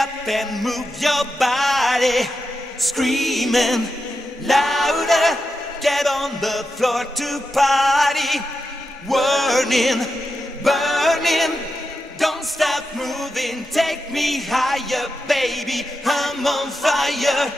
up and move your body. Screaming louder, get on the floor to party. Whirling, burning, don't stop moving. Take me higher, baby. I'm on fire.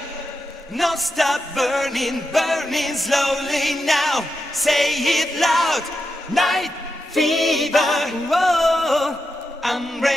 No stop burning, burning slowly now. Say it loud, night fever. Whoa, I'm ready,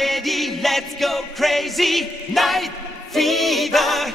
let's go crazy. Night fever.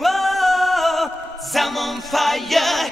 Whoa, I'm on fire.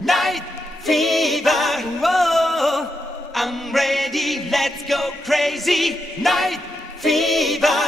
Night fever. Whoa, I'm ready, let's go crazy. Night fever.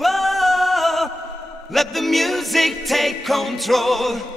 Whoa, let the music take control.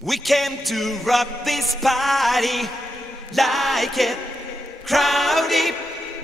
We came to rock this party like it crowded.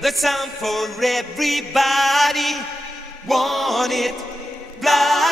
The sound for everybody. Want it bloody.